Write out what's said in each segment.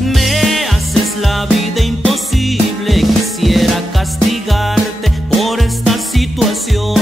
Me haces la vida imposible, quisiera castigarte por esta situación.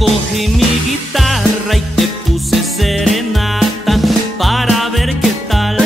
Cogí mi guitarra y te puse serenata para ver qué tal.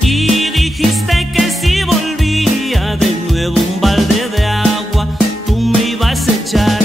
Y dijiste que si volvía de nuevo un balde de agua, tú me ibas a echar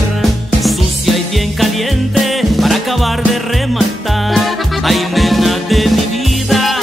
sucia y bien caliente para acabar de rematar. Ay, nena de mi vida,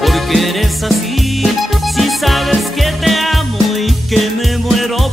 porque eres así,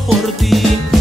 por ti.